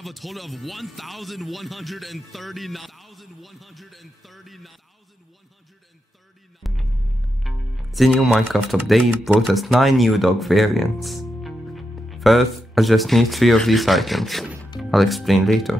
have a total of 1,139. 1,139. The new Minecraft update brought us 9 new dog variants. First, I just need 3 of these items. I'll explain later.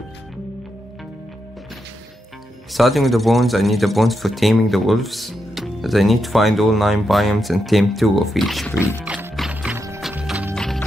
Starting with the bones, I need the bones for taming the wolves, as I need to find all 9 biomes and tame 2 of each breed.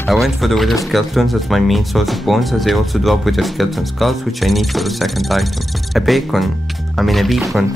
I went for the wither skeletons as my main source of bones as they also drop wither skeleton skulls which I need for the second item. A bacon, I mean a beacon.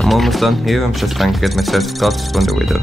I'm almost done here, I'm just trying to get myself skulls from the wither.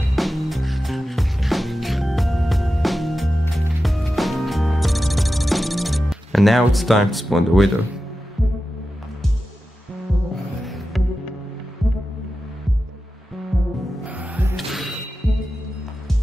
And now it's time to spawn the wither.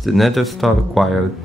The nether star acquired.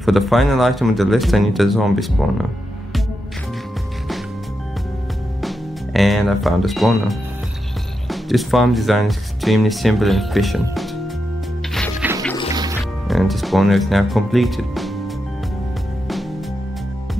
For the final item on the list I need a zombie spawner. And I found a spawner. This farm design is extremely simple and efficient. And the spawner is now completed.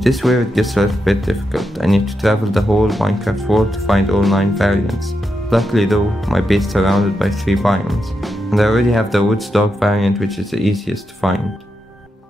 This way it gets a bit difficult. I need to travel the whole Minecraft world to find all 9 variants. Luckily though, my base is surrounded by 3 biomes, and I already have the Woodstock variant which is the easiest to find.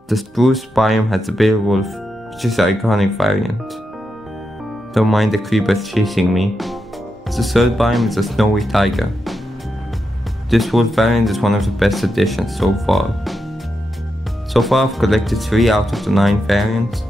The Spruce biome has the Beowulf, which is the iconic variant. Don't mind the creepers chasing me. The third biome is a Snowy taiga. This wolf variant is one of the best additions so far. So far I've collected 3 out of the 9 variants,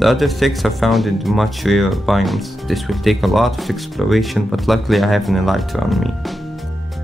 the other 6 are found in the much rarer biomes. This will take a lot of exploration, but luckily I have an elytra on me.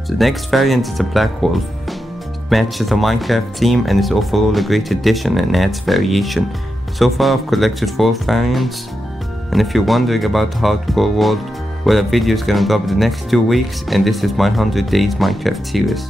The next variant is the Black Wolf. It matches the Minecraft theme and is overall a great addition and adds variation. So far I've collected 4 variants, and if you're wondering about the hardcore world, well a video is gonna drop in the next 2 weeks and this is my 100 days Minecraft series.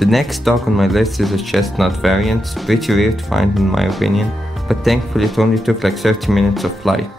The next dog on my list is a chestnut variant, pretty rare to find in my opinion but thankfully it only took like 30 minutes of flight.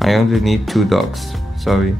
I only need two dogs, sorry.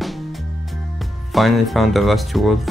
Finally found the rusty wolf.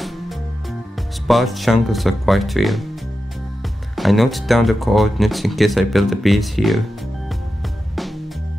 Sparse jungles are quite real. I noted down the coordinates in case I build a base here.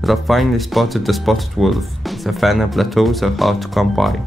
But I finally spotted the spotted wolf. The savannah plateaus are hard to come by,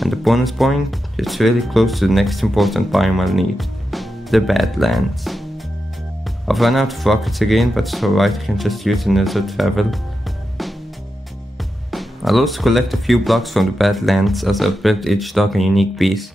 and the bonus point, it's really close to the next important biome I'll need the Badlands. I've run out of rockets again, but it's alright, I can just use another travel. I'll also collect a few blocks from the Badlands as I've built each dog a unique piece,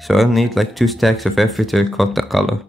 so I'll need like 2 stacks of every terracotta color.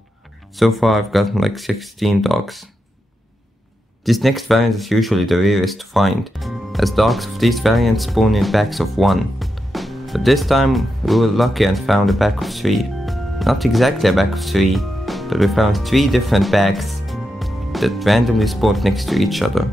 So far I've gotten like 16 dogs. This next variant is usually the rarest to find, as dogs of these variants spawn in packs of 1. But this time we were lucky and found a pack of 3. Not exactly a pack of 3, but we found 3 different packs that randomly spawned next to each other.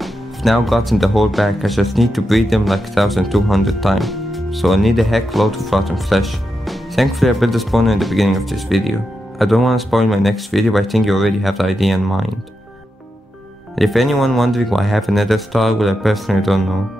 I've now gotten the whole pack, I just need to breed them like 1200 times, so I need a heck load of rotten flesh. Thankfully I built a spawner in the beginning of this video. I don't want to spoil my next video but I think you already have the idea in mind. If anyone wondering why I have another star, well I personally don't know.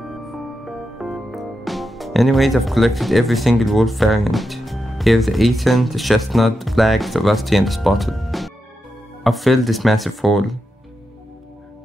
Anyways, I've collected every single wolf variant. Here's the Ashen, the Chestnut, the Black, the Rusty and the Spotted. I've filled this massive hole.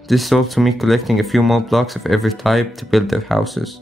This is also me collecting a few more blocks of every type to build their houses.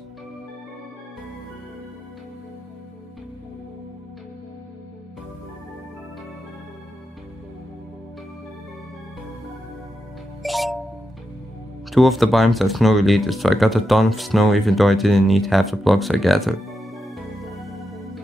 Two of the biomes are snow related, so I got a ton of snow even though I didn't need half the blocks I gathered.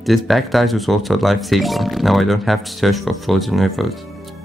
This pack ice was also a lifesaver, now I don't have to search for frozen rivers.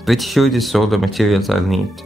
Pretty sure this is all the materials I'll need.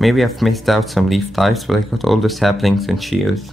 Maybe I've missed out some leaf types, but I got all the saplings and shears.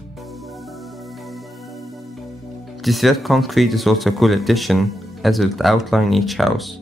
This red concrete is also a cool addition, as it will outline each house.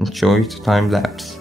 Enjoy the time lapse.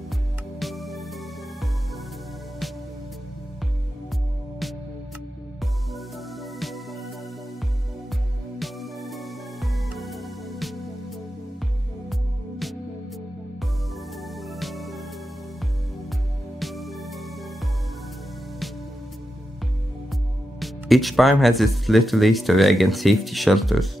Each biome has its little easter egg and safety shelters.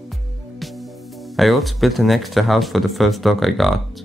I also built an extra house for the first dog I got.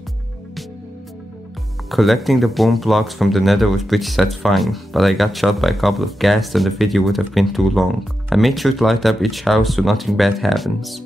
Collecting the bone blocks from the nether was pretty satisfying, but I got shot by a couple of ghasts and the video would have been too long. I made sure to light up each house so nothing bad happens.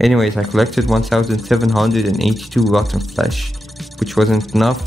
Anyways, I collected 1782 rotten flesh, which wasn't enough.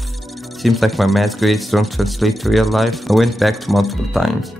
Seems like my math grades don't translate to real life. I went back to multiple times.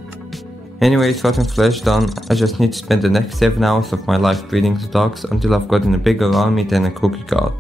Anyways, rotten flesh done, I just need to spend the next 7 hours of my life breeding the dogs until I've gotten a bigger army than a cookie god.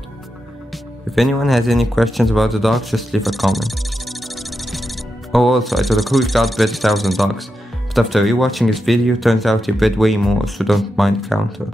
If anyone has any questions about the dogs, just leave a comment. Oh also, I thought a cookie god bred 1000 dogs, but after rewatching his video turns out he bred way more, so don't mind the counter.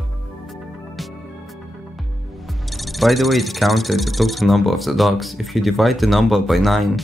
By the way, the count the total number of the dogs. If you divide the number by 9,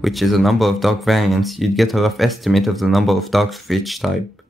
which is a number of dog variants, you'd get a rough estimate of the number of dogs of each type.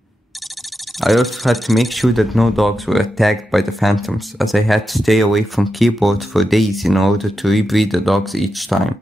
I also had to make sure that no dogs were attacked by the phantoms, as I had to stay away from keyboards for days in order to rebreed the dogs each time.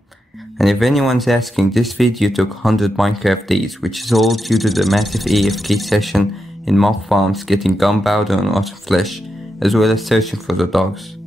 And if anyone's asking, this video took 100 Minecraft days, which is all due to the massive AFK session in mob farms getting gunpowder and rotten flesh, as well as searching for the dogs.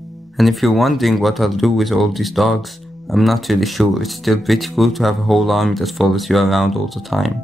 And if you're wondering what I'll do with all these dogs, I'm not really sure, it's still pretty cool to have a whole army that follows you around all the time.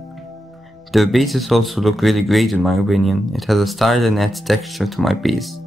The bases also look really great in my opinion, it has a style and adds texture to my base.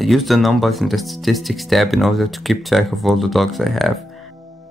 I use the numbers in the statistics tab in order to keep track of all the dogs I have.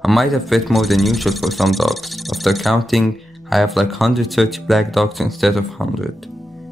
I might have bred more than usual for some dogs, after counting I have like 130 black dogs instead of 100.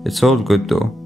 It's all good though.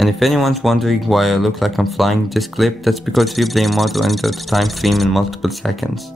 And if anyone's wondering why I look like I'm flying this clip, that's because Replay model entered the time frame in multiple seconds.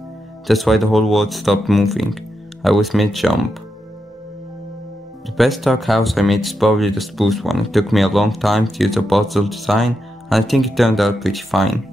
That's why the whole world stopped moving. I was mid-jump. The best dark house I made is probably the spruce one. It took me a long time to use a puzzle design and I think it turned out pretty fine.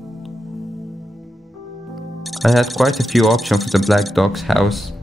I had quite a few options for the black dog's house,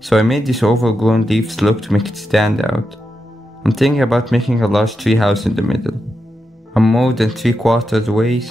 so I made these overgrown leaves look to make it stand out. I'm thinking about making a large tree house in the middle. I'm more than three quarters away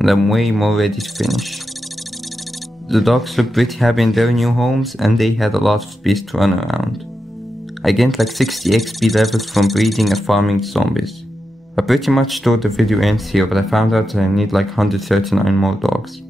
and I'm way more ready to finish. The dogs look pretty happy in their new homes and they had a lot of space to run around. I gained like 60 XP levels from breeding and farming zombies. I pretty much thought the video ends here but I found out that I need like 139 more dogs.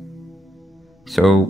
So,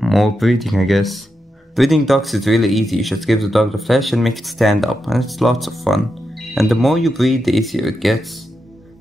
more breeding I guess. Breeding dogs is really easy, you just give the dog the flesh and make it stand up and it's lots of fun. And the more you breed the easier it gets.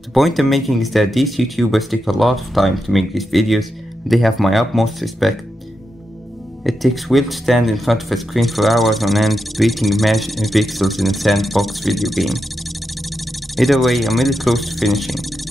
The point I'm making is that these YouTubers take a lot of time to make these videos and they have my utmost respect. It takes will to stand in front of a screen for hours on end beating imaginary pixels in a sandbox video game. Either way, I'm really close to finishing.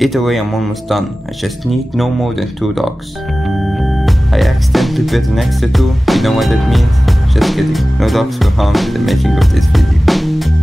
Either way I'm almost done, I just need no more than two dogs. I accidentally bit an extra two, you know what that means? Just kidding, no dogs were harmed in the making of this video.